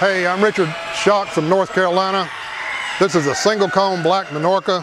Hey, I'm Richard Schock from North Carolina. This is a single comb black Minorca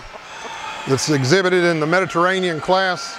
that's exhibited in the Mediterranean class.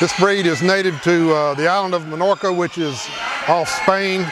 This breed is native to uh, the island of Minorca, which is off Spain.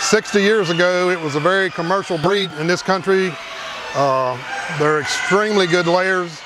60 years ago, it was a very commercial breed in this country. Uh, they're extremely good layers.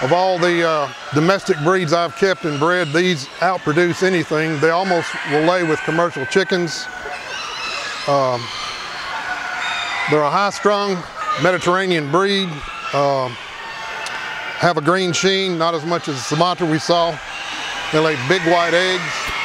Of all the uh, domestic breeds I've kept and bred, these outproduce anything. They almost will lay with commercial chickens. Um, they're a high-strung Mediterranean breed. Uh, have a green sheen, not as much as the Sumatra we saw. They lay big white eggs.